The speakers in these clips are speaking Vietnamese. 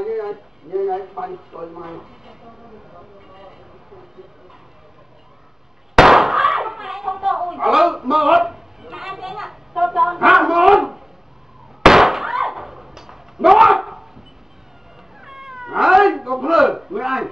mà như này như này phần rồi mà alo mơ hết hả mơ hết mơ hết đấy đồ phơ người anh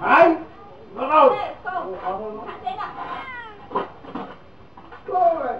đấy bắt đầu. Cô ơi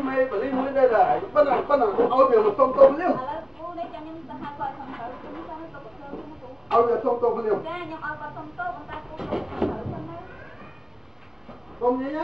anh mày bởi lý mới đây là anh bắt anh bắt anh ôi biểu một tông tông liêu. Ôi biểu tông tông liêu. Không nhỉ nhỉ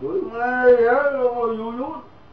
Đuổi nghe vậy rồi dù dù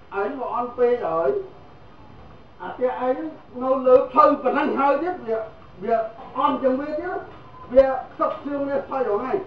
Anh mà ăn phê rồi À cái anh nó lỡ thơ và hơi tiếp. Việc Việc ăn chẳng biết chứ Việc sắp xương nghe thay đổi ngay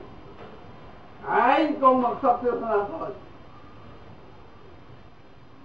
ឯងកុំមកសັບទៀតណាគាត់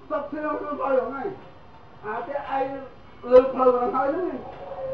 សັບទៀតទៅបើយ៉ាងណាអាតែឯងលើផ្លូវនឹងហើយហ្នឹង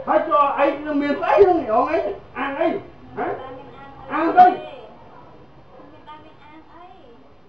ហើយចូលឯងនឹងមានស្អីហ្នឹងហងអីអានអីហ៎អានទៅ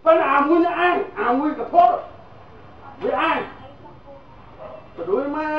ប៉ុន្តែអាមួយនឹងអានអាមួយកពុលវាអានព្រោះម៉ែ